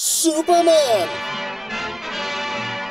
Superman!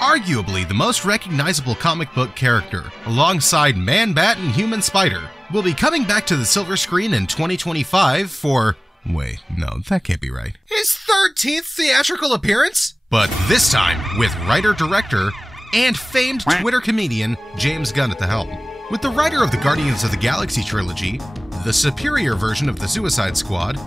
Arguably the most recognizable comic book character, alongside Man Bat and Human Spider, will be coming back to the silver screen in 2025 for. Wait, no, that can't be right. His 13th theatrical appearance? But this time with writer director and famed Twitter comedian James Gunn at the helm. With the writer of the Guardians of the Galaxy trilogy, the superior version of the Suicide Squad,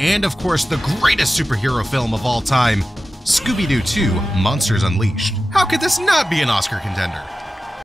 and of course the greatest superhero film of all time, Scooby Doo 2 Monsters Unleashed. How could this not be an Oscar contender?